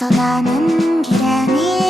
떠나는 길에 니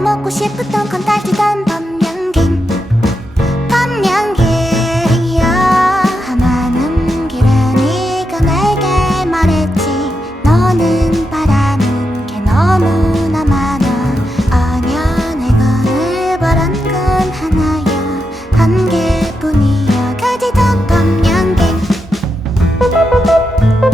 먹고 싶었던 건 딸기단 밤.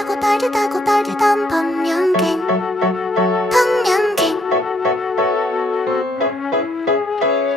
다르다고 다르다고 다르단 방면갱. 방면갱.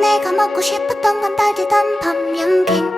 내가 먹고 싶었던 건 다르단 방면갱.